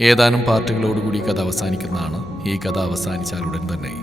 ഏതാനും പാർട്ടികളോടുകൂടി കഥ അവസാനിക്കുന്നതാണ്. ഈ കഥ അവസാനിച്ചാൽ ഉടൻ തന്നെ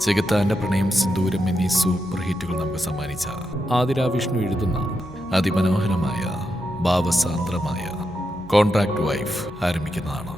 ചെകുത്താന്റെ പ്രണയം സിന്ദൂരം എന്നീ സൂപ്പർ ഹിറ്റുകൾ നമുക്ക് സമ്മാനിച്ച ആതിര വിഷ്ണു എഴുതുന്ന അതിമനോഹരമായ ഭാവസാന്ദ്രമായ കോൺട്രാക്ട് വൈഫ് ആരംഭിക്കുന്നതാണ്.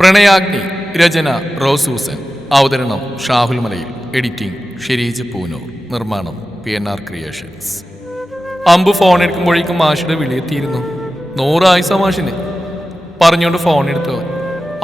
പ്രണയാഗ്നി രചന റോസൂസൻ അവതരണം ഷാഹുൽ മലയിൽ എഡിറ്റിംഗ് ഷിരീജ് പൂനൂർ. നിർമ്മാണം P N R creations. Ambu phone എടുക്കുമ്പോഴേക്കും മാഷിയുടെ വിളിയെത്തിയിരുന്നു നൂറായുസ മാഷിന് പറഞ്ഞുകൊണ്ട് ഫോൺ എടുത്തു.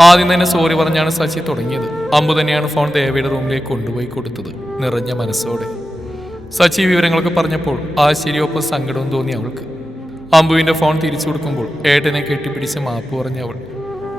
ആദ്യം തന്നെ സോറി പറഞ്ഞാണ് സച്ചി തുടങ്ങിയത്. അമ്പു തന്നെയാണ് ഫോൺ ദേവയുടെ റൂമിലേക്ക് കൊണ്ടുപോയി കൊടുത്തത് നിറഞ്ഞ മനസ്സോടെ. സച്ചി വിവരങ്ങളൊക്കെ പറഞ്ഞപ്പോൾ ആശ്ചര്യമൊപ്പം സങ്കടവും തോന്നി അവൾക്ക്. അമ്പുവിന്റെ ഫോൺ തിരിച്ചു കൊടുക്കുമ്പോൾ ഏട്ടനെ കെട്ടിപ്പിടിച്ച് മാപ്പ് പറഞ്ഞ അവൾ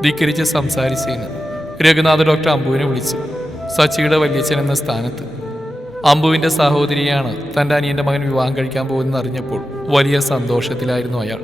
ധിക്കരിച്ച് സംസാരിച്ചതിന് രഘുനാഥ് ഡോക്ടർ അമ്പുവിനെ വിളിച്ചു. സച്ചിയുടെ വല്യച്ഛൻ എന്ന സ്ഥാനത്ത്. അമ്പുവിന്റെ സഹോദരിയാണ് തന്റെ അനിയന്റെ മകൻ വിവാഹം കഴിക്കാൻ പോകുമെന്ന് അറിഞ്ഞപ്പോൾ വലിയ സന്തോഷത്തിലായിരുന്നു അയാൾ.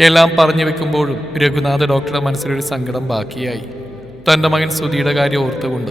എല്ലാം പറഞ്ഞു വെക്കുമ്പോഴും രഘുനാഥ ഡോക്ടറുടെ മനസ്സിലൊരു സങ്കടം ബാക്കിയായി. തന്റെ മകൻ സുധിയുടെ കാര്യം ഓർത്തുകൊണ്ട്.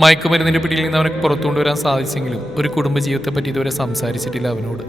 മയക്കുമരുന്നിന്റെ പിടിയിൽ നിന്ന് അവനെ പുറത്തുകൊണ്ടുവരാൻ സാധിച്ചെങ്കിലും ഒരു കുടുംബജീവിതത്തെ പറ്റി ഇതുവരെ സംസാരിച്ചിട്ടില്ല അവനോട്.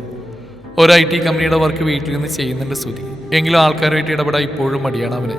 ഒരു ഐ ടി കമ്പനിയുടെ വർക്ക് വീട്ടിൽ നിന്ന് ചെയ്യുന്നുണ്ട് സുധി എങ്കിലും ആൾക്കാരുമായിട്ട് ഇടപെടാൻ ഇപ്പോഴും മടിയാണ് അവന്.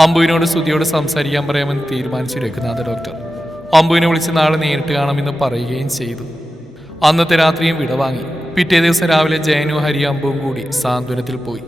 അമ്പുവിനോട് സുധിയോട് സംസാരിക്കാൻ പറയാമെന്ന് തീരുമാനിച്ചു രഘുനാഥ ഡോക്ടർ. അമ്പുവിനെ വിളിച്ച് നാളെ നേരിട്ട് കാണാമെന്ന് പറയുകയും ചെയ്തു. അന്നത്തെ രാത്രിയും വിടവാങ്ങി. പിറ്റേ ദിവസം രാവിലെ ജയനു ഹരി അമ്പുവും കൂടി സാന്ത്വനത്തിൽ പോയി.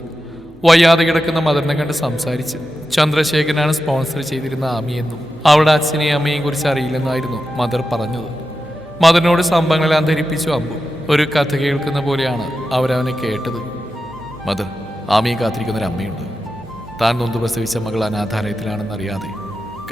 വയ്യാതെ കിടക്കുന്ന മദറിനെ കണ്ട് സംസാരിച്ചു. ചന്ദ്രശേഖരനാണ് സ്പോൺസർ ചെയ്തിരുന്ന ആമിയെന്നും അവളുടെ അച്ഛനെയും അമ്മയെയും കുറിച്ച് അറിയില്ലെന്നായിരുന്നു മദർ പറഞ്ഞത്. മദറിനോട് സംഭവങ്ങളെല്ലാം ധരിപ്പിച്ചു അമ്പു. ഒരു കഥ കേൾക്കുന്ന പോലെയാണ് അവരവനെ കേട്ടത്. മദർ ആമിയെ കാത്തിരിക്കുന്ന ഒരു അമ്മയുണ്ട്. താൻ നൊന്തു പ്രസവിച്ച മകൾ അനാഥാലയത്തിലാണെന്നറിയാതെ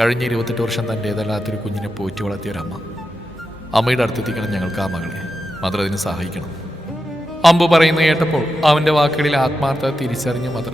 കഴിഞ്ഞ ഇരുപത്തെട്ട് വർഷം തന്റേതല്ലാത്തൊരു കുഞ്ഞിനെ പോറ്റി വളർത്തിയ ഒരമ്മ. അമ്മയുടെ അടുത്തെത്തിക്കണം ഞങ്ങൾക്ക് ആ മകളെ. മദർ അതിന് സഹായിക്കണം. അമ്പു പറയുന്ന കേട്ടപ്പോൾ അവന്റെ വാക്കുകളിൽ ആത്മാർത്ഥത തിരിച്ചറിഞ്ഞ മദർ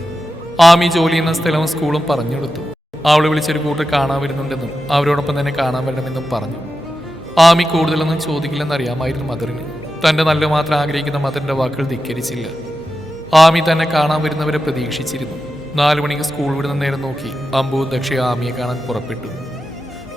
ആമി ജോലി ചെയ്യുന്ന സ്ഥലവും സ്കൂളും പറഞ്ഞു കൊടുത്തു അവളെ വിളിച്ചൊരു കൂട്ടർ കാണാൻ വരുന്നുണ്ടെന്നും അവരോടൊപ്പം തന്നെ കാണാൻ വരണമെന്നും പറഞ്ഞു. ആമി കൂടുതലൊന്നും ചോദിക്കില്ലെന്ന് അറിയാമായിരുന്നു മദറിന്. തന്റെ നല്ല മാത്രം ആഗ്രഹിക്കുന്ന മദറിന്റെ വാക്കുകൾ ധിക്കരിച്ചില്ല. ആമി തന്നെ കാണാൻ വരുന്നവരെ പ്രതീക്ഷിച്ചിരുന്നു. നാലു മണിക്ക് സ്കൂൾ വിടുന്ന നേരം നോക്കി അമ്പുവും ദക്ഷയും ആമിയെ കാണാൻ പുറപ്പെട്ടു.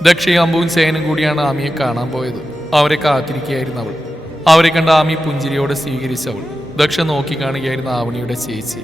ദക്ഷയും അമ്പുവും സേനും കൂടിയാണ് ആമിയെ കാണാൻ പോയത്. അവരെ കാത്തിരിക്കുകയായിരുന്നു അവൾ. അവരെ കണ്ട ആമി പുഞ്ചിരിയോടെ സ്വീകരിച്ചവൾ. ദക്ഷ നോക്കി കാണുകയായിരുന്നു ആവണിയുടെ ചേച്ചി.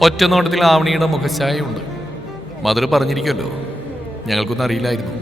ഒറ്റ നോട്ടത്തിൽ ആവണിയുടെ മുഖഛായയുണ്ട് മധുർ പറഞ്ഞിരിക്കുമല്ലോ ഞങ്ങൾക്കൊന്നും അറിയില്ലായിരുന്നു.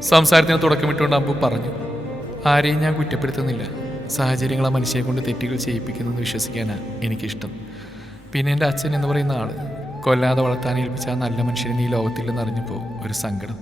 സംസാരത്തിന് തുടക്കമിട്ടുകൊണ്ട് അമ്പു പറഞ്ഞു. ആരെയും ഞാൻ കുറ്റപ്പെടുത്തുന്നില്ല. സാഹചര്യങ്ങളെ മനുഷ്യരെ കൊണ്ട് തെറ്റുകൾ ചെയ്യിപ്പിക്കുന്നെന്ന് വിശ്വസിക്കാനാണ് എനിക്കിഷ്ടം. പിന്നെ എന്റെ അച്ഛൻ എന്ന് പറയുന്ന ആൾ കൊല്ലാതെ വളർത്താൻ ഏൽപ്പിച്ച ആ നല്ല മനുഷ്യനെ ഈ ലോകത്തില്ലെന്ന് അറിഞ്ഞപ്പോൾ ഒരു സങ്കടം.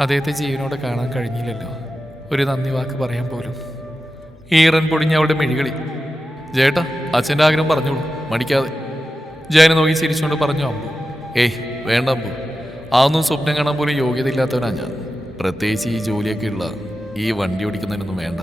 അദ്ദേഹത്തെ ജീവനോടെ കാണാൻ കഴിഞ്ഞില്ലല്ലോ. ഒരു നന്ദി വാക്ക് പറയാൻ പോലും. ഈറൻ പൊടിഞ്ഞ അവളുടെ മിഴികളി. ജേട്ടാ അച്ഛന്റെ ആഗ്രഹം പറഞ്ഞോളൂ മടിക്കാതെ. ജയനെ നോക്കി ചിരിച്ചുകൊണ്ട് പറഞ്ഞു അമ്പു ഏയ് വേണ്ട അമ്പു. അതൊന്നും സ്വപ്നം കാണാൻ പോലും യോഗ്യതയില്ലാത്തവനാ ഞാൻ. പ്രത്യേകിച്ച് ഈ ജോലിയൊക്കെ ഉള്ള ഈ വണ്ടി ഓടിക്കുന്നതിനൊന്നും വേണ്ട.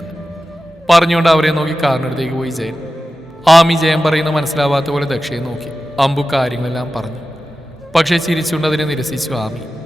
പറഞ്ഞുകൊണ്ട് അവരെ നോക്കി കാറിനടുത്തേക്ക് പോയി ജയൻ. ആമി ജയൻ പറയുന്ന മനസ്സിലാവാത്ത പോലെ ദക്ഷയെ നോക്കി. അമ്പു കാര്യങ്ങളെല്ലാം പറഞ്ഞു. പക്ഷേ ചിരിച്ചുകൊണ്ട് അതിനെ നിരസിച്ചു ആമി.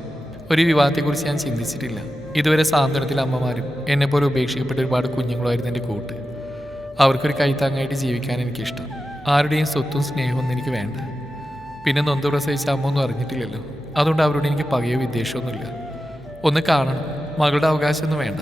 ഒരു വിവാഹത്തെക്കുറിച്ച് ഞാൻ ചിന്തിച്ചിട്ടില്ല. ഇതുവരെ സാന്ത്വനത്തിൽ അമ്മമാരും എന്നെപ്പോലെ ഉപേക്ഷിക്കപ്പെട്ട ഒരുപാട് കുഞ്ഞുങ്ങളായിരുന്നു എന്റെ കൂട്ട്. അവർക്കൊരു കൈത്താങ്ങായിട്ട് ജീവിക്കാൻ എനിക്കിഷ്ടം. ആരുടെയും സ്വത്തും സ്നേഹവും ഒന്നും എനിക്ക് വേണ്ട. പിന്നെ നൊന്ത് പ്രസവിച്ച അമ്മ ഒന്നും അറിഞ്ഞിട്ടില്ലല്ലോ. അതുകൊണ്ട് അവരോട് എനിക്ക് പകയോ വിദ്വേഷമൊന്നുമില്ല. ഒന്ന് കാണണം. മകളുടെ അവകാശമൊന്നും വേണ്ട.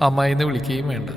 അമ്മായി എന്ന് വിളിക്കുകയും വേണ്ട.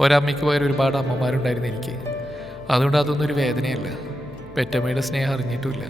ഒരമ്മയ്ക്ക് പകരം ഒരുപാട് അമ്മമാരുണ്ടായിരുന്നു എനിക്ക്. അതുകൊണ്ട് അതൊന്നും ഒരു വേദനയല്ല. പെറ്റമ്മയുടെ സ്നേഹം അറിഞ്ഞിട്ടുമില്ല.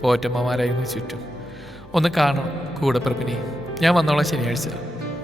പോറ്റമ്മമാരായിരുന്നു ചുറ്റും. ഒന്ന് കാണണം. പ്രഭിനെ ഞാൻ വന്നോളാം ശനിയാഴ്ച.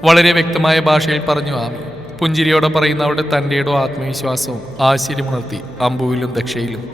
വളരെ വ്യക്തമായ ഭാഷയിൽ പറഞ്ഞു ആമി. പുഞ്ചിരിയോടെ പറയുന്ന അവളുടെ തന്റെയുടെ ആത്മവിശ്വാസവും ആശ്ചര്യമുണർത്തി അമ്പുവിലും ദക്ഷയിലും.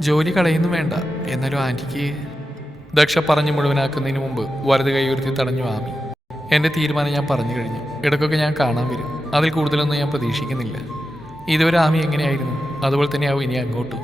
ജോലി കളയുന്നു വേണ്ട എന്നാലും ആന്റിക്ക്. ദക്ഷ പറഞ്ഞു മുഴുവനാക്കുന്നതിന് മുമ്പ് വലത് കൈയുരുത്തി തടഞ്ഞു ആമി. എന്റെ തീരുമാനം ഞാൻ പറഞ്ഞു കഴിഞ്ഞു. ഇടയ്ക്കൊക്കെ ഞാൻ കാണാൻ വരും. അതിൽ കൂടുതലൊന്നും ഞാൻ പ്രതീക്ഷിക്കുന്നില്ല. ഇതുവരെ ആമി എങ്ങനെയായിരുന്നു? അതുപോലെ തന്നെയാവും ഇനി അങ്ങോട്ടും.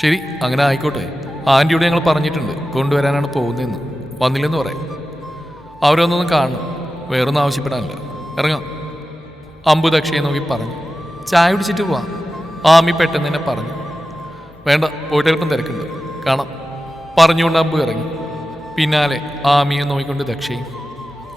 ശരി അങ്ങനെ ആയിക്കോട്ടെ. ആന്റിയോട് ഞങ്ങൾ പറഞ്ഞിട്ടുണ്ട് കൊണ്ടുവരാനാണ് പോകുന്നതെന്ന്. വന്നില്ലെന്ന് പറയും. അവരൊന്നൊന്നും കാണണം. വേറൊന്നും ആവശ്യപ്പെടാനില്ല. ഇറങ്ങാം. അമ്പു ദക്ഷയെ നോക്കി പറഞ്ഞു. ചായ കുടിച്ചിട്ട് പോവാം. ആമി പെട്ടെന്ന് തന്നെ പറഞ്ഞു. വേണ്ട പോയിട്ട് എളുപ്പം തിരക്കുണ്ട്. കാണാം. പറഞ്ഞുകൊണ്ട് അമ്പു ഇറങ്ങി. പിന്നാലെ ആമിയെ നോക്കിക്കൊണ്ട് ദക്ഷയും.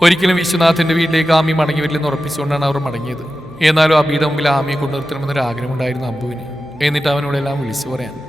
ഒരിക്കലും വിശ്വനാഥന്റെ വീട്ടിലേക്ക് ആമി മടങ്ങി വരില്ലെന്ന് ഉറപ്പിച്ചുകൊണ്ടാണ് അവർ മടങ്ങിയത്. എന്നാലും അബിയുടെ മുമ്പിൽ ആമിയെ കൊണ്ടുനിർത്തണമെന്നൊരു ആഗ്രഹമുണ്ടായിരുന്നു അമ്പുവിന്. എന്നിട്ട് അവനോടെല്ലാം വിളിച്ചു പറയാൻ.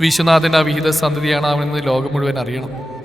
വിശ്വനാഥന്റെ അവിഹിത സന്തതിയാണ് അവനെന്ന് ലോകം മുഴുവൻ അറിയണം.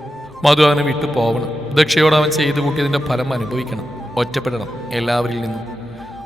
മധു അവനെ വിട്ടു പോവണം. ദക്ഷയോട് അവൻ ചെയ്തു കൂട്ടിയതിന്റെ ഫലം അനുഭവിക്കണം. ഒറ്റപ്പെടണം. എല്ലാവരിൽ നിന്നും.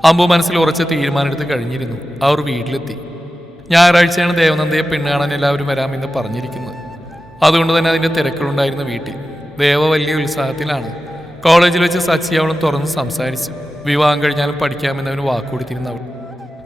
അമ്പു മനസ്സിൽ ഉറച്ച തീരുമാനമെടുത്ത് കഴിഞ്ഞിരുന്നു. അവർ വീട്ടിലെത്തി. ഞായറാഴ്ചയാണ് ദേവനന്ദയെ പെണ്ണ് കാണാൻ എല്ലാവരും വരാമെന്ന് പറഞ്ഞിരിക്കുന്നത്. അതുകൊണ്ട് തന്നെ അതിന്റെ തിരക്കുകളുണ്ടായിരുന്ന വീട്ടിൽ. ദേവ വലിയ ഉത്സാഹത്തിലാണ്. കോളേജിൽ വെച്ച് സച്ചി അവളും തുറന്ന് സംസാരിച്ചു. വിവാഹം കഴിഞ്ഞാലും പഠിക്കാമെന്നവന് വാക്കുകൊടുത്തിരുന്ന അവൾ.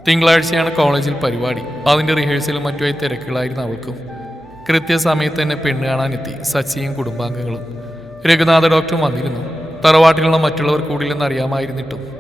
തിങ്കളാഴ്ചയാണ് കോളേജിൽ പരിപാടി. അതിന്റെ റിഹേഴ്സലും മറ്റുമായി തിരക്കുകളായിരുന്നു അവൾക്കും. കൃത്യസമയത്ത് തന്നെ പെണ്ണ് കാണാനെത്തി സച്ചിയും കുടുംബാംഗങ്ങളും. രഘുനാഥ ഡോക്ടർ വന്നിരുന്നു. തറവാട്ടിലുള്ള മറ്റുള്ളവർ കൂടില്ലെന്ന് അറിയാമായിരുന്നിട്ടും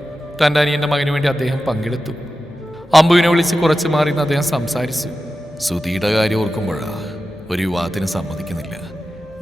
തന്റെ അനിയന്റെ മകന് വേണ്ടി അദ്ദേഹം പങ്കെടുത്തു. അമ്പുവിനെ വിളിച്ച് കുറച്ച് മാറി നിന്ന് അദ്ദേഹം സംസാരിച്ചു. സുധിയുടെ കാര്യം ഓർക്കുമ്പോഴാ ഒരു വിവാഹത്തിന് സമ്മതിക്കുന്നില്ല.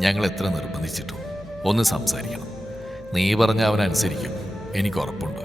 ഞങ്ങൾ എത്ര നിർബന്ധിച്ചിട്ടും ഒന്ന് സംസാരിക്കണം. നീ പറഞ്ഞ അവനനുസരിക്കും എനിക്ക് ഉറപ്പുണ്ട്.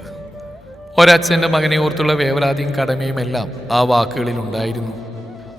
ഒരച്ഛന്റെ മകനെ ഓർത്തുള്ള വേവലാതിയും കടമയും എല്ലാം ആ വാക്കുകളിൽ ഉണ്ടായിരുന്നു.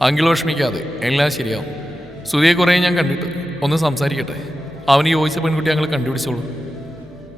അങ്കിൾ വിഷമിക്കാതെ എല്ലാം ശരിയാവും. സുധിയെ കുറേ ഞാൻ കണ്ടിട്ട് ഒന്ന് സംസാരിക്കട്ടെ? അവന് യോജിച്ച പെൺകുട്ടി ഞങ്ങൾ കണ്ടുപിടിച്ചോളൂ.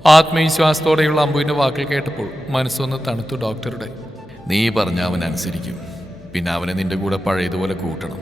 ആത്മവിശ്വാസത്തോടെയുള്ള അമ്പുവിന്റെ വാക്കിൽ കേട്ടപ്പോൾ മനസ്സൊന്ന് തണുത്തു ഡോക്ടറുടെ. നീ പറഞ്ഞ അവൻ അനുസരിക്കും. പിന്നെ അവനെ നിന്റെ കൂടെ പഴയതുപോലെ കൂട്ടണം.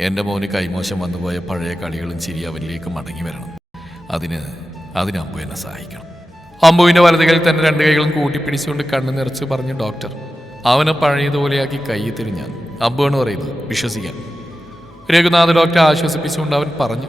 എന്റെ മോന് കൈമോശം വന്നുപോയ പഴയ കളികളും ചിരി അവനിലേക്ക് മടങ്ങി വരണം. അതിന് അതിന് അമ്പു എന്നെ സഹായിക്കണം. അമ്പുവിന്റെ വലതുകൾ തന്നെ രണ്ട് കൈകളും കൂട്ടിപ്പിടിച്ചുകൊണ്ട് കണ്ണു നിറച്ച് പറഞ്ഞു ഡോക്ടർ അവനെ പഴയതുപോലെയാക്കി കൈ തിരിഞ്ഞാൽ എന്ന് പറയുന്നത്. വിശ്വസിക്കാൻ രഘുനാഥ് ഡോക്ടറെ ആശ്വസിപ്പിച്ചുകൊണ്ട് അവൻ പറഞ്ഞു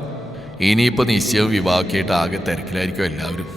ഇനിയിപ്പോൾ നിശ്ചയവും വിവാഹമായിട്ട് ആകെ തിരക്കിലായിരിക്കും എല്ലാവരും.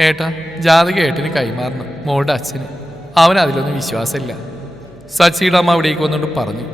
ഏട്ടാ ജാതക ഏട്ടന് കൈമാറണം മോളുടെ അച്ഛന്. അവൻ അതിലൊന്നും വിശ്വാസമില്ല. സച്ചിയുടെ അമ്മ അവിടേക്ക് വന്നുകൊണ്ട് പറഞ്ഞു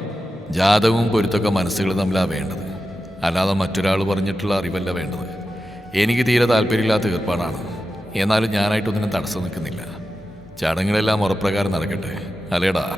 ജാതകവും പൊരുത്തൊക്കെ മനസ്സുകൾ തമ്മിലാണ് വേണ്ടത്. അല്ലാതെ മറ്റൊരാൾ പറഞ്ഞിട്ടുള്ള അറിവല്ല വേണ്ടത്. എനിക്ക് തീരെ താല്പര്യമില്ലാത്ത ഏർപ്പാടാണ്. എന്നാലും ഞാനായിട്ടൊന്നിനും തടസ്സം നിൽക്കുന്നില്ല. ചടങ്ങുകളെല്ലാം ഉറപ്രകാരം നടക്കട്ടെ. അല്ലേടാ?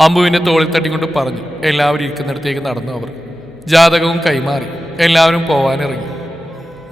അമ്പുവിന്റെ തോളിൽ തട്ടിക്കൊണ്ട് പറഞ്ഞു എല്ലാവരും ഇരിക്കുന്നിടത്തേക്ക് നടന്നു അവർ. ജാതകവും കൈമാറി എല്ലാവരും പോവാനിറങ്ങി.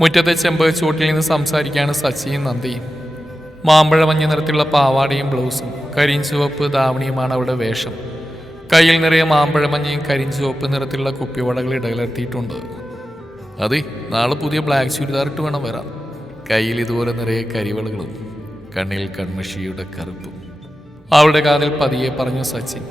മുറ്റത്തെ ചെമ്പക ചൂട്ടിൽ നിന്ന് സംസാരിക്കാണ് സച്ചിയും നന്ദിയും. മാമ്പഴ മഞ്ഞ നിറത്തിലുള്ള പാവാടയും ബ്ലൗസും കരിഞ്ചുവപ്പ് ധാവണിയുമാണ് അവിടെ വേഷം. കയ്യിൽ നിറയെ മാമ്പഴ മഞ്ഞയും കരിഞ്ചുവപ്പ് നിറത്തിലുള്ള കുപ്പിവടകൾ ഇടകലർത്തിയിട്ടുണ്ട്. അതെ നാളെ പുതിയ ബ്ലാക്ക് ചുരിദാർ ഇട്ട് വേണം വരാം കയ്യിൽ ഇതുപോലെ നിറയെ കരിവളകളും കണ്ണിൽ കൺമഷിയുടെ കറുപ്പും. അവളുടെ കാതിൽ പതിയെ പറഞ്ഞു സച്ചിൻ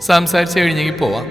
സംസാരിച്ച് കഴിഞ്ഞെങ്കിൽ പോവാം.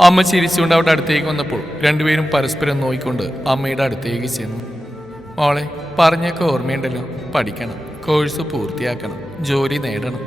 അമ്മ ചിരിച്ചുകൊണ്ട് അവിടെ അടുത്തേക്ക് വന്നപ്പോൾ രണ്ടുപേരും പരസ്പരം നോയിക്കൊണ്ട് അമ്മയുടെ അടുത്തേക്ക് ചെന്നു. മോളെ പറഞ്ഞൊക്കെ ഓർമ്മയുണ്ടല്ലോ. പഠിക്കണം കോഴ്സ് പൂർത്തിയാക്കണം ജോലി നേടണം.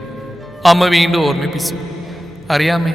അമ്മ വീണ്ടും ഓർമ്മിപ്പിച്ചു. അറിയാമേ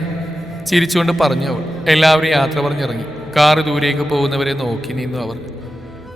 ചിരിച്ചുകൊണ്ട് പറഞ്ഞു അവൾ. എല്ലാവരും യാത്ര പറഞ്ഞിറങ്ങി. കാറ് ദൂരേക്ക് പോകുന്നവരെ നോക്കി നിന്നു അവർ.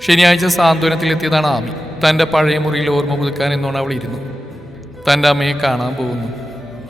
ശനിയാഴ്ച സാന്ത്വനത്തിലെത്തിയതാണ് ആമി. തന്റെ പഴയ മുറിയിൽ ഓർമ്മ പുതുക്കാൻ എന്നോണം അവൾ ഇരുന്നു. തന്റെ അമ്മയെ കാണാൻ പോകുന്നു.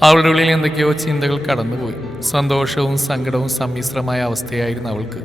അവളുടെ ഉള്ളിൽ എന്തൊക്കെയോ ചിന്തകൾ കടന്നുപോയി. സന്തോഷവും സങ്കടവും സമ്മിശ്രമായ അവസ്ഥയായിരുന്നു അവൾക്ക്.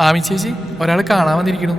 ആമി ചേച്ചി ഒരാൾ കാണാൻ വാതിൽക്കൽ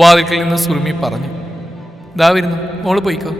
വാതിൽക്കിൽ നിന്ന് സുറുമി പറഞ്ഞു ദാ വരുന്നു മോൾ പോയിക്കോ.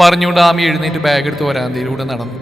പറഞ്ഞുകൊണ്ട് ആമി എഴുന്നേറ്റ് ബാഗ് എടുത്ത് വരാന്തയിലൂടെ നടന്നു.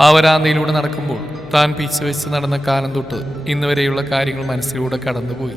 ആ വരാന്തയിലൂടെ നടക്കുമ്പോൾ താൻ പിച്ച് വെച്ച് നടന്ന കാലം തൊട്ട് ഇന്ന് വരെയുള്ള കാര്യങ്ങൾ മനസ്സിലൂടെ കടന്നുപോയി.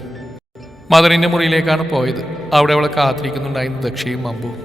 മദറിന്റെ മുറിയിലേക്കാണ് പോയത്. അവിടെ അവളെ കാത്തിരിക്കുന്നുണ്ടായിരുന്നു ദക്ഷയും അമ്പുവും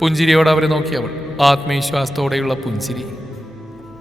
പുഞ്ചിരിയോടെ അവരെ നോക്കി അവൾ. ആത്മവിശ്വാസത്തോടെയുള്ള പുഞ്ചിരി.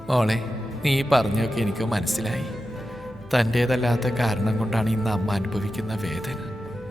മോളെ നീ പറഞ്ഞൊക്കെ എനിക്ക് മനസ്സിലായി. തന്റേതല്ലാത്ത കാരണം കൊണ്ടാണ് ഇന്ന് അമ്മ അനുഭവിക്കുന്ന വേദന.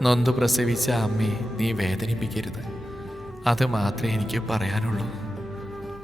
നൊന്ത് പ്രസവിച്ച അമ്മയെ നീ വേദനിപ്പിക്കരുത്. അത് മാത്രമേ എനിക്ക് പറയാനുള്ളൂ.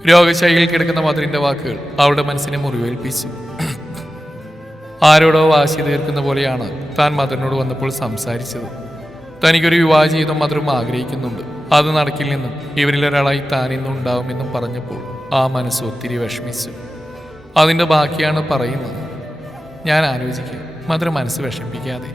രോഗശൈലിയിൽ കിടക്കുന്ന മധുരിന്റെ വാക്കുകൾ അവളുടെ മനസ്സിനെ മുറിവേൽപ്പിച്ചു. ആരോടോ വാശി തീർക്കുന്ന പോലെയാണ് താൻ മധുരനോട് വന്നപ്പോൾ സംസാരിച്ചത്. തനിക്കൊരു വിവാഹ ജീവിതം മധുരം ആഗ്രഹിക്കുന്നുണ്ട്. അത് നടക്കില്ലെന്നും താൻ ഇന്നും ഉണ്ടാവുമെന്നും പറഞ്ഞപ്പോൾ ആ മനസ്സ് ഒത്തിരി വിഷമിച്ചു. അതിന്റെ ബാക്കിയാണ് പറയുന്നത്. ഞാൻ ആലോചിക്കുക മധുര മനസ്സ് വിഷമിപ്പിക്കാതെ.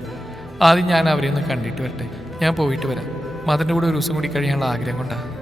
ആദ്യം ഞാൻ അവരെ ഒന്ന് കണ്ടിട്ട് വരട്ടെ. ഞാൻ പോയിട്ട് വരാം. മദറിന്റെ കൂടെ ഒരു ദിവസം കൂടി കഴിയാനുള്ള ആഗ്രഹം കൊണ്ടാണ്.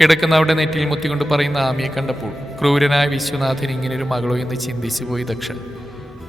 കിടക്കുന്ന അവിടെ നെറ്റിൽ മുത്തിക്കൊണ്ട് പറയുന്ന ആമിയെ കണ്ടപ്പോൾ ക്രൂരനായ വിശ്വനാഥൻ ഇങ്ങനൊരു മകളോ എന്ന് ചിന്തിച്ചു പോയി ദക്ഷൻ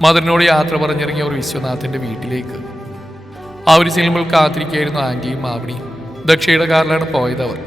മദറിനോട് യാത്ര പറഞ്ഞിറങ്ങിയ ഒരു വിശ്വനാഥന്റെ വീട്ടിലേക്ക്. അവർ ചെല്ലുമ്പോൾ കാത്തിരിക്കുകയായിരുന്നു ആന്റിയും മാവണിയും. ദക്ഷയുടെ കാറിലാണ് പോയത് അവർ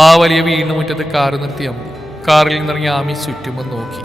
ആ വലിയ വീടിന് മുറ്റത്ത് കാർ നിർത്തി അമ്മു. കാറിൽ നിന്നിറങ്ങി ആമി ചുറ്റുമ്പോൾ നോക്കി.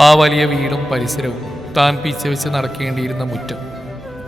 ആ വലിയ വീടും പരിസരവും താൻ പിച്ച വെച്ച് നടക്കേണ്ടിയിരുന്ന മുറ്റം.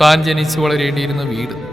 താൻ ജനിച്ചു വളരേണ്ടിയിരുന്ന വീട്.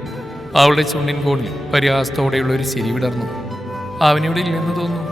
അവളുടെ ചുണ്ടിൻ കോണിൽ പരിഹാസത്തോടെയുള്ള ഒരു ചിരി വിടർന്നു. അവനിവിടെ ഇല്ലെന്ന് തോന്നുന്നു.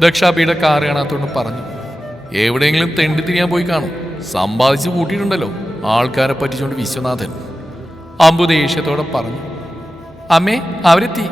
ദക്ഷാബിയുടെ കാറ് കാണാത്തോണ്ട് പറഞ്ഞു. എവിടെയെങ്കിലും തെണ്ടി തിരിയാൻ പോയി കാണും. സമ്പാദിച്ച് കൂട്ടിയിട്ടുണ്ടല്ലോ. ആൾക്കാരെ പറ്റിച്ചുകൊണ്ട് വിശ്വനാഥൻ. അമ്പു ദേഷ്യത്തോടെ പറഞ്ഞു. അമ്മേ അവരെത്തി.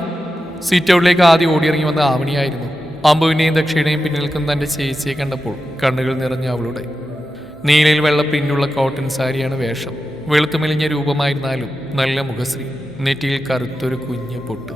സീറ്റ് ഔട്ടിലേക്ക് ആദ്യം ഓടിയിറങ്ങി വന്ന ആവണിയായിരുന്നു അമ്പുവിനെയും ദക്ഷിണയും പിന്നിൽ നിൽക്കുന്ന തന്റെ ചേച്ചിയെ കണ്ടപ്പോൾ കണ്ണുകൾ നിറഞ്ഞ അവളുടെ. നീലയിൽ വെള്ള പിന്നുള്ള കോട്ടൺ സാരിയാണ് വേഷം. വെളുത്തു മെലിഞ്ഞ രൂപമായിരുന്നാലും നല്ല മുഖശ്രീ. നെറ്റിയിൽ കറുത്തൊരു കുഞ്ഞു പൊട്ട്.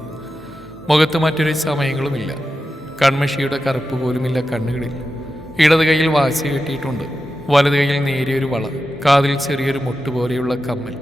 മുഖത്ത് മറ്റൊരു സമയങ്ങളുമില്ല. കൺമഷിയുടെ കറുപ്പ് പോലുമില്ല കണ്ണുകളിൽ. ഇടത് കൈയിൽ വാശി കെട്ടിയിട്ടുണ്ട്. വലത് കൈയിൽ നേരിയൊരു വള. കാതിൽ ചെറിയൊരു മുട്ടുപോലെയുള്ള കമ്മൽ.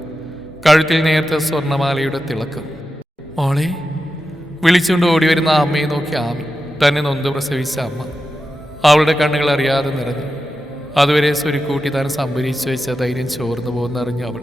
കഴുത്തിൽ നേരത്തെ സ്വർണമാലയുടെ തിളക്കം. മോളെ വിളിച്ചുകൊണ്ട് ഓടി വരുന്ന അമ്മയെ നോക്കി ആമി. തന്നെ നൊന്ത് പ്രസവിച്ച അമ്മ. അവളുടെ കണ്ണുകൾ അറിയാതെ നിറഞ്ഞു. അതുവരെ സ്വരുക്കൂട്ടി താൻ സംഭരിച്ചു വെച്ച ധൈര്യം ചോർന്നു പോകുന്നറിഞ്ഞ അവൾ.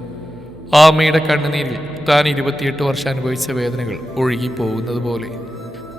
ആ അമ്മയുടെ കണ്ണുനീരിൽ താൻ ഇരുപത്തിയെട്ട് വർഷം അനുഭവിച്ച വേദനകൾ ഒഴുകി പോകുന്നത് പോലെ.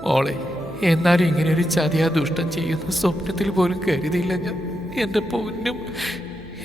മോളെ എന്നാലും ഇങ്ങനെ ഒരു ആ ദുഷ്ടം ചെയ്യുന്ന സ്വപ്നത്തിൽ പോലും കരുതിയില്ല ഞാൻ. എന്റെ പൊന്നും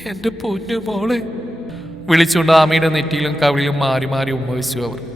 എന്റെ പൊന്നു മോളെ. വിളിച്ചുകൊണ്ട് ആമയുടെ നെറ്റിയിലും കവിളിലും മാറി മാറി ഉമ്മവിച്ചു അവർ.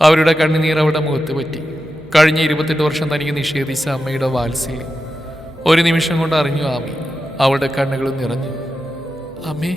അവരുടെ കണ്ണുനീർ അവരുടെ മുഖത്ത് പറ്റി. കഴിഞ്ഞ ഇരുപത്തെട്ട് വർഷം തനിക്ക് നിഷേധിച്ച അമ്മയുടെ വാത്സല്യം. ഒരു നിമിഷം കൊണ്ട് അറിഞ്ഞു ആമി. അവളുടെ കണ്ണുകൾ നിറഞ്ഞു. അമ്മേ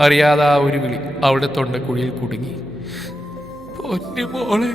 അറിയാതെ ആ ഒരു വിളി അവളുടെ തൊണ്ടക്കുഴിയിൽ കുടുങ്ങി. പൊന്നു മോളെ.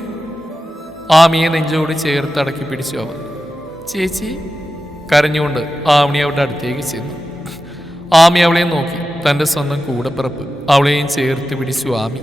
ആമിയെ നെഞ്ചോട് ചേർത്ത് അടക്കി പിടിച്ചു അവർ ചേച്ചി. കരഞ്ഞുകൊണ്ട് ആമണി അവളുടെ അടുത്തേക്ക് ചെന്നു. ആമി അവളെ നോക്കി. തന്റെ സ്വന്തം കൂടപ്പിറപ്പ്. അവളെയും ചേർത്ത് പിടിച്ചു ആമി.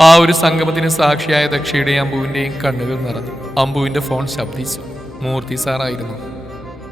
ആ ഒരു സംഗമത്തിന് സാക്ഷിയായ ദക്ഷയുടെയും അമ്പുവിന്റെയും കണ്ണുകൾ നിറഞ്ഞു. അമ്പുവിന്റെ ഫോൺ ശബ്ദിച്ചു. മൂർത്തി സാറായിരുന്നു.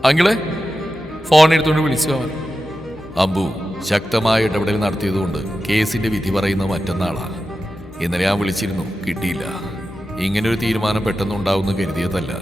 അങ്കിളെ ഫോൺ എടുത്തുകൊണ്ട് വിളിച്ചു അവൻ. അമ്പു ശക്തമായ ഇടപെടൽ നടത്തിയതുകൊണ്ട് കേസിന്റെ വിധി പറയുന്ന മറ്റന്നാളാണ് ഇന്നലെ ഞാൻ വിളിച്ചിരുന്നു കിട്ടിയില്ല. ഇങ്ങനൊരു തീരുമാനം പെട്ടെന്ന് ഉണ്ടാവുമെന്ന് കരുതിയതല്ല.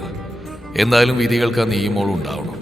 എന്തായാലും വിധികൾക്ക് ആ നീയും മോളും ഉണ്ടാവണം.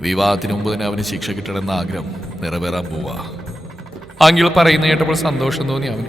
വിവാഹത്തിന് മുമ്പ് തന്നെ അവന് ശിക്ഷ കിട്ടണമെന്ന ആഗ്രഹം നിറവേറാൻ പോവാ. അങ്കിൾ പറയുന്ന കേട്ടപ്പോൾ സന്തോഷം തോന്നി അവന്.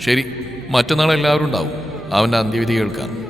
ശരി മറ്റന്നാൾ എല്ലാവരും ഉണ്ടാവും. അവന്റെ അന്ത്യവിധി കേൾക്കാൻ.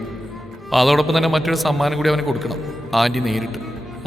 അതോടൊപ്പം തന്നെ മറ്റൊരു സമ്മാനം കൂടി അവന് കൊടുക്കണം. ആന്റി നേരിട്ട്.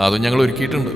അതും ഞങ്ങൾ ഒരുക്കിയിട്ടുണ്ട്.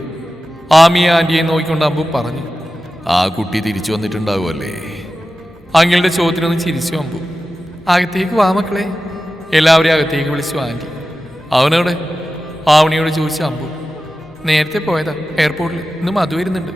ആമിയെ ആന്റിയെ നോക്കിക്കൊണ്ട് പറഞ്ഞു ആ കുട്ടി തിരിച്ചു വന്നിട്ടുണ്ടാവുമല്ലേ? അങ്കിളുടെ ചോദ്യത്തിനൊന്ന് ചിരിച്ചു അമ്പു. അകത്തേക്ക് വാ മക്കളെ. എല്ലാവരെയും അകത്തേക്ക് വിളിച്ചു ആന്റി. അവനോട് ആവണിയോട് ചോദിച്ചു അമ്പു. നേരത്തെ പോയതാ എയർപോർട്ടിൽ. ഇന്ന് മധു വരുന്നുണ്ട്.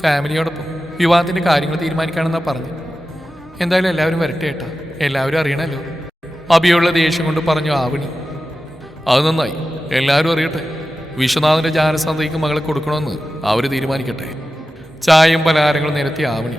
ഫാമിലിയോടൊപ്പം. വിവാഹത്തിന്റെ കാര്യങ്ങൾ തീരുമാനിക്കാണെന്നാണ് പറഞ്ഞു. എന്തായാലും എല്ലാവരും വരട്ടെ ഏട്ടാ. എല്ലാവരും അറിയണല്ലോ. അഭിയുള്ള ദേഷ്യം കൊണ്ട് പറഞ്ഞു ആവണി. അത് നന്നായി. എല്ലാവരും അറിയട്ടെ. വിശ്വനാഥന്റെ ജാനസന്ധയ്ക്ക് മകളെ കൊടുക്കണമെന്ന് അവർ തീരുമാനിക്കട്ടെ. ചായയും പലഹാരങ്ങളും നിരത്തി ആവണി.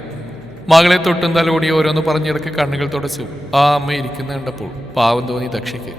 മകളെ തൊട്ടും തലോടി ഓരോന്ന് പറഞ്ഞിടക്ക് കണ്ണുകൾ തുടച്ചു. ആ അമ്മ ഇരിക്കുന്ന കണ്ടപ്പോൾ പാവം തോന്നി ദക്ഷയ്ക്ക്.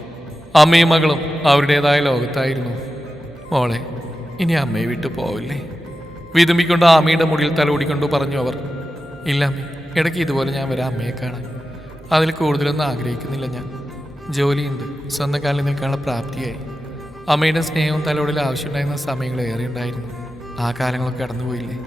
അമ്മയും മകളും അവരുടേതായ ലോകത്തായിരുന്നു. മോളെ ഇനി അമ്മയെ വിട്ടു പോവില്ലേ? വിതുമ്പിക്കൊണ്ട് ആമയുടെ മുടിയിൽ തലോടിക്കൊണ്ട് പറഞ്ഞു അവർ ഇല്ല അമ്മേ. ഇടയ്ക്ക് ഇതുപോലെ ഞാൻ വരാം അമ്മയെ കാണാൻ. അതിൽ കൂടുതലൊന്നും ആഗ്രഹിക്കുന്നില്ല ഞാൻ. ജോലിയുണ്ട്. സ്വന്തം കാലിൽ നിൽക്കാനുള്ള പ്രാപ്തിയായി. അമ്മയുടെ സ്നേഹവും തലോടിൽ ആവശ്യമുണ്ടായിരുന്ന സമയങ്ങൾ ഏറെ ഉണ്ടായിരുന്നു. ആ കാലങ്ങളൊക്കെ കടന്നുപോയില്ലേ?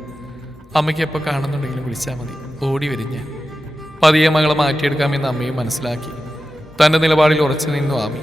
അമ്മയ്ക്ക് എപ്പോൾ കാണുന്നുണ്ടെങ്കിലും വിളിച്ചാൽ മതി. ഓടി വരും ഞാൻ. പതിയെ മകളെ മാറ്റിയെടുക്കാമെന്ന് അമ്മയും മനസ്സിലാക്കി. തന്റെ നിലപാടിൽ ഉറച്ചു നിന്നു ആമി.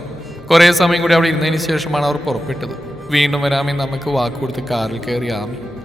കുറേ സമയം കൂടി അവിടെ ഇരുന്നതിന് ശേഷമാണ് അവർ പുറപ്പെട്ടത്. വീണ്ടും വരാമെന്ന് അമ്മയ്ക്ക് വാക്കുകൊടുത്ത് കാറിൽ കയറി ആമി.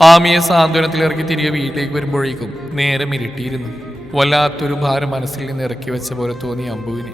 ആമിയെ സാന്ത്വനത്തിൽ ഇറക്കി തിരികെ വീട്ടിലേക്ക് വരുമ്പോഴേക്കും നേരം ഇരുട്ടിയിരുന്നു. വല്ലാത്തൊരു ഭാരം മനസ്സിൽ നിന്ന് ഇറക്കി വെച്ച പോലെ തോന്നി അമ്പുവിനെ.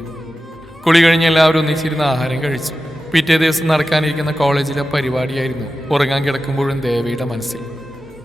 കുളി കഴിഞ്ഞ് എല്ലാവരും ഒന്നിച്ചിരുന്ന് ആഹാരം കഴിച്ചു. പിറ്റേ ദിവസം നടക്കാനിരിക്കുന്ന കോളേജിലെ പരിപാടിയായിരുന്നു ഉറങ്ങാൻ കിടക്കുമ്പോഴും ദേവിയുടെ മനസ്സിൽ.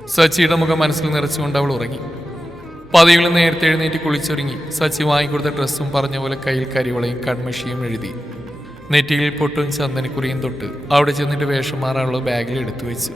സച്ചിയുടെ മുഖം മനസ്സിൽ നിറച്ചുകൊണ്ട് അവൾ ഉറങ്ങി. പതിവിൽ നേരത്തെ എഴുന്നേറ്റ് കുളിച്ചൊരുങ്ങി. സച്ചി വാങ്ങിക്കൊടുത്ത ഡ്രസ്സും പറഞ്ഞ പോലെ കയ്യിൽ കരിവളയും കൺമഷിയും എഴുതി. നെറ്റിയിൽ പൊട്ടും ചന്ദനക്കുറിയും തൊട്ട് അവിടെ ചെന്നിട്ട് വേഷം മാറാനുള്ള ബാഗിൽ എടുത്തു വെച്ചു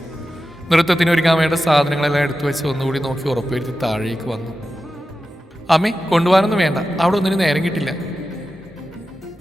നൃത്തത്തിന് ഒരുക്കാൻ വേണ്ട സാധനങ്ങളെല്ലാം എടുത്തു വെച്ച് ഒന്നുകൂടി നോക്കി ഉറപ്പുവരുത്തി താഴേക്ക് വന്നു. അമ്മേ കൊണ്ടുപോകാനൊന്നും വേണ്ട. അവിടെ ഒന്നിനും നേരം കിട്ടില്ല.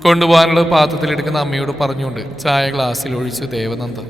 കൊണ്ടുപോകാനുള്ള പാത്രത്തിലെടുക്കുന്ന അമ്മയോട് പറഞ്ഞുകൊണ്ട് ചായ ഗ്ലാസ്സിൽ ഒഴിച്ചു ദേവനന്ദ.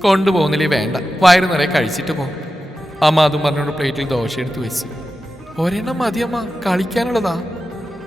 കൊണ്ടുപോകുന്നില്ലേ വേണ്ട. വയറ് നിറയെ കഴിച്ചിട്ട് പോ. അമ്മ അതും പറഞ്ഞുകൊണ്ട് പ്ലേറ്റിൽ ദോശ എടുത്തു വെച്ച്. ഒരെണ്ണം മതി അമ്മ കളിക്കാനുള്ളതാ.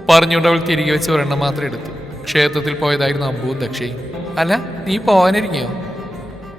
പറഞ്ഞുകൊണ്ട് അവൾ തിരികെ വെച്ച് ഒരെണ്ണം മാത്രം എടുത്തു. ക്ഷേത്രത്തിൽ പോയതായിരുന്നു അമ്പുവും ദക്ഷയും. അല്ല നീ പോകാനിരിങ്ങിയോ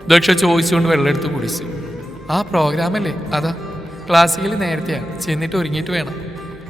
ദക്ഷ ചോദിച്ചുകൊണ്ട് വെള്ളം എടുത്ത് കുടിച്ചു. ആ പ്രോഗ്രാമല്ലേ? അതാ. ക്ലാസ്സിക്കൽ നേരത്തെയാണ് ചെന്നിട്ട് ഒരുങ്ങിയിട്ട് വേണം.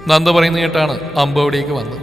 നന്ദ പറയുന്ന കേട്ടാണ് അമ്പ് അവിടേക്ക് വന്നത്.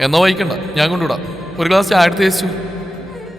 എന്നാ വഹിക്കണ്ട ഞാൻ കൊണ്ടുവിടാം. ഒരു ക്ലാസ് ചായ എടുത്ത് വെച്ചു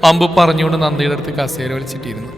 അമ്പ് പറഞ്ഞുകൊണ്ട് നന്ദയുടെ അടുത്ത് കസേര വലിച്ചിട്ടിരുന്നു.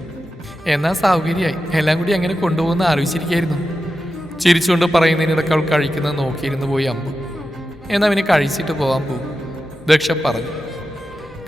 എന്നാ സൗകര്യമായി. എല്ലാം കൂടി അങ്ങനെ കൊണ്ടുപോകുന്ന ആലോചിച്ചിരിക്കായിരുന്നു. ചിരിച്ചുകൊണ്ട് പറയുന്നതിനിടയ്ക്ക് അവൾ കഴിക്കുന്നത് നോക്കിയിരുന്നു പോയി അമ്പു. എന്നാ അവന് കഴിച്ചിട്ട് പോകാൻ പോകും ദക്ഷ പറഞ്ഞു.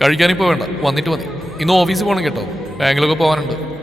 കഴിക്കാനിപ്പോൾ വേണ്ട വന്നിട്ട് മതി. ഇന്ന് ഓഫീസിൽ പോകണം കേട്ടോ. ബാങ്കിലൊക്കെ പോകാനുണ്ട്.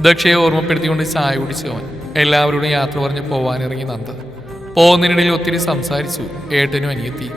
ദക്ഷയെ ഓർമ്മപ്പെടുത്തിക്കൊണ്ട് ചായ അവൻ എല്ലാവരോടും യാത്ര പറഞ്ഞ് പോവാനിറങ്ങി നന്ദ. പോകുന്നതിനിടയിൽ ഒത്തിരി സംസാരിച്ചു. ഏട്ടനും അനിയത്തി.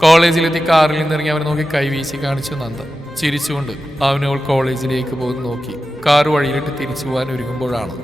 കോളേജിലെത്തി കാറിൽ നിന്നിറങ്ങി അവനെ നോക്കി കൈവീശി കാണിച്ചു നന്ദ. ചിരിച്ചുകൊണ്ട് അവനവൾ കോളേജിലേക്ക് പോകുന്ന നോക്കി. കാർ വഴിയിലിട്ട് തിരിച്ചു പോകാൻ ഒരുങ്ങുമ്പോഴാണ്.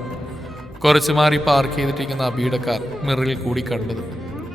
കുറച്ചു മാറി പാർക്ക് ചെയ്തിട്ടിരിക്കുന്ന അബിയുടെ കാർ മിററിൽ കൂടി കണ്ടത്.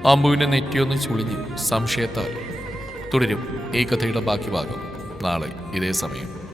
അമ്പുവിന്റെ നെറ്റിയൊന്ന് ചുളിഞ്ഞു സംശയത്താൽ. തുടരും. ഈ കഥയുടെ ബാക്കി ഭാഗം. നാളെ ഇതേ സമയം.